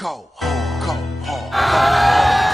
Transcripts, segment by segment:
Go home, go home.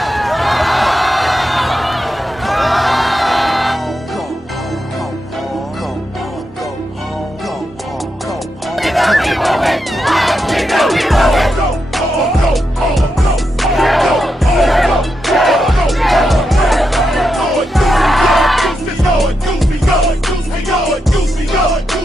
Lord,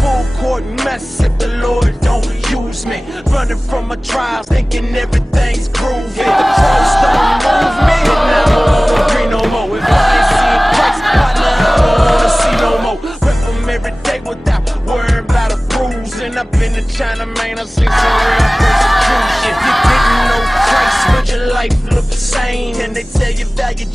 full court mess if the Lord don't use me. Running from my trials, thinking everything's groovy. The cross don't move me, and I don't wanna agree no more. If I ain't seeing Christ, partner, I don't wanna see no more. Rep 'em every day without worrying about a bruise. And I've been to China, man, I've seen some real persecution. If you didn't know Christ, would your life look the same? And they tell you value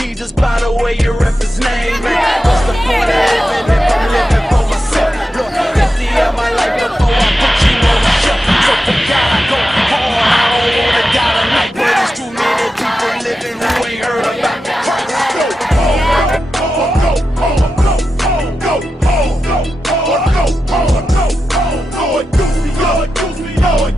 Jesus by the way you rep his name. Man, what's the point of living if I'm living for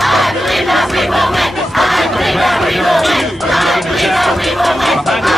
I believe that was on guards number two, Grant Kansas first personal authority. Wanting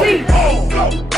Lord,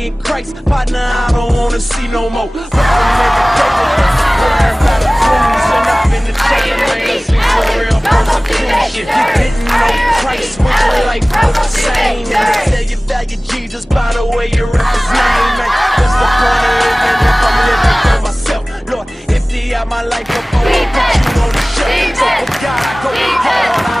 I ain't seeing Christ, partner, I don't wanna see no more. But I'm every day with worrying about a cruise, and I've been to China, man, I've seen some real persecution. You didn't know Christ, would your life look the same? And I tell you value Jesus by the way you his name, man. What's the point of living if I'm living for myself? Lord, empty out my life before I put you on the shelf. So for God, I go hard. I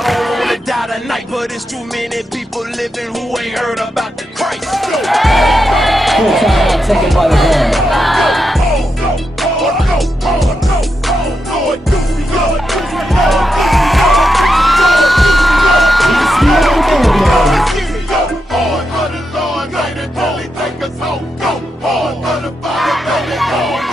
don't wanna die tonight, but it's too many Full timeout taken by the guard.